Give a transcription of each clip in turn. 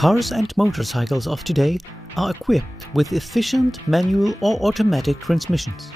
Cars and motorcycles of today are equipped with efficient manual or automatic transmissions.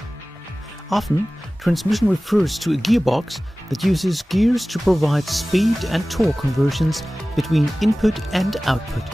Often, transmission refers to a gearbox that uses gears to provide speed and torque conversions between input and output.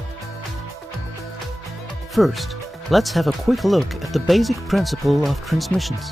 First, let's have a quick look at the basic principle of transmissions.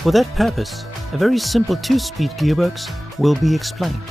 For that purpose, a very simple two-speed gearbox will be explained.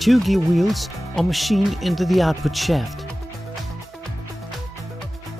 Two gear wheels are machined into the output shaft.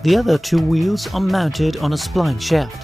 The other two wheels are mounted on a spline shaft.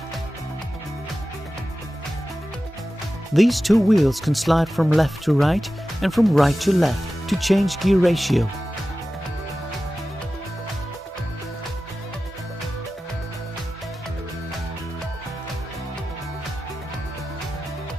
These two wheels can slide from left to right and from right to left to change gear ratio.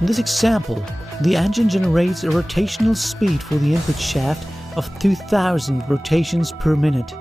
In this example, the engine generates a rotational speed for the input shaft of 2000 rotations per minute.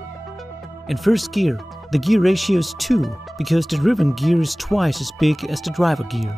In first gear, the gear ratio is 2 because the driven gear is twice as big as the driver gear.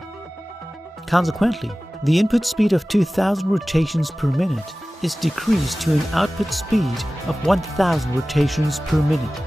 Consequently, the input speed of 2000 rotations per minute is decreased to an output speed of 1000 rotations per minute.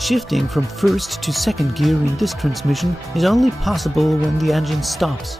Shifting from first to second gear in this transmission is only possible when the engine stops.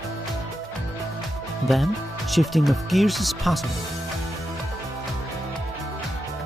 Then, shifting of gears is possible.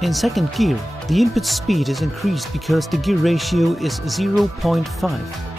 In second gear, the input speed is increased because the gear ratio is 0.5.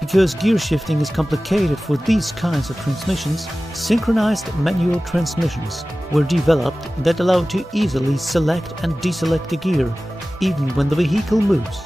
Because gear shifting is complicated for these kinds of transmissions, synchronized manual transmissions were developed that allow to easily select and deselect the gear, even when the vehicle moves.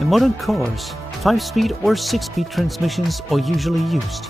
In modern cars, 5-speed or 6-speed transmissions are usually used.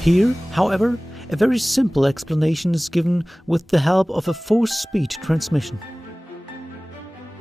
Here, however, a very simple explanation is given with the help of a 4-speed transmission.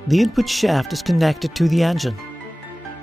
The input shaft is connected to the engine.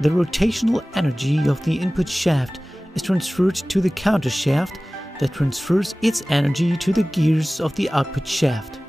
The rotational energy of the input shaft is transferred to the counter shaft that transfers its energy to the gears of the output shaft.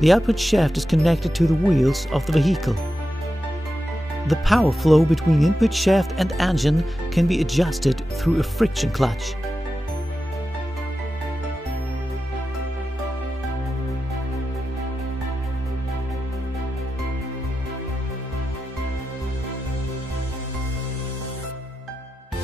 The output shaft is connected to the wheels of the vehicle. The power flow between input shaft and engine can be adjusted through a friction clutch.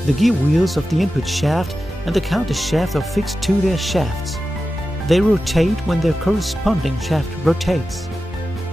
The gear wheels of the input shaft and the counter shaft are fixed to their shafts. They rotate when their corresponding shaft rotates.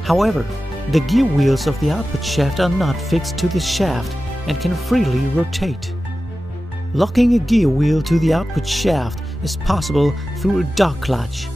However, the gear wheels of the output shaft are not fixed to the shaft and can freely rotate. Locking a gear wheel to the output shaft is possible through a dog clutch.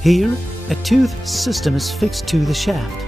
Here, a tooth system is fixed to the shaft.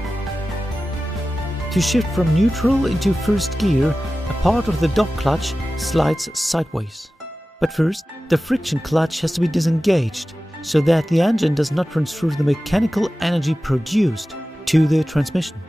To shift from neutral into first gear, a part of the dog clutch slides sideways. But first, the friction clutch has to be disengaged so that the engine does not transfer the mechanical energy produced to the transmission.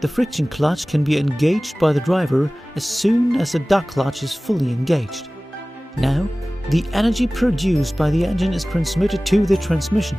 The friction clutch can be engaged by the driver as soon as the dog clutch is fully engaged. Now, the energy produced by the engine is transmitted to the transmission.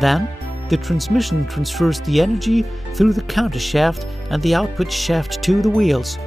Then, the transmission transfers the energy through the counter shaft and the output shaft to the wheels,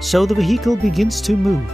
so the vehicle begins to move.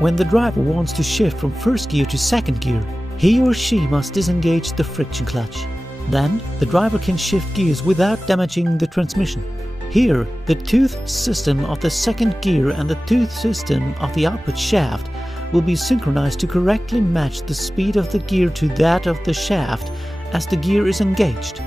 When the driver wants to shift from first gear to second gear, he or she must disengage the friction clutch. Then, the driver can shift gears without damaging the transmission. Here, the tooth system of the second gear and the tooth system of the output shaft will be synchronized to correctly match the speed of the gear to that of the shaft as the gear is engaged.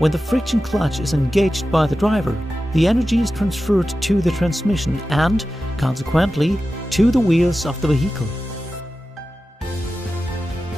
When the friction clutch is engaged by the driver, the energy is transferred to the transmission and, consequently, to the wheels of the vehicle.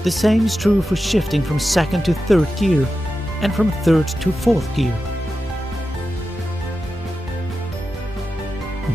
The same is true for shifting from second to third gear and from third to fourth gear.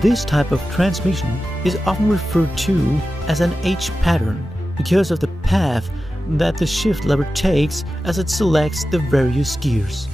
This type of transmission is often referred to as an H pattern because of the path that the shift lever takes as it selects the various gears.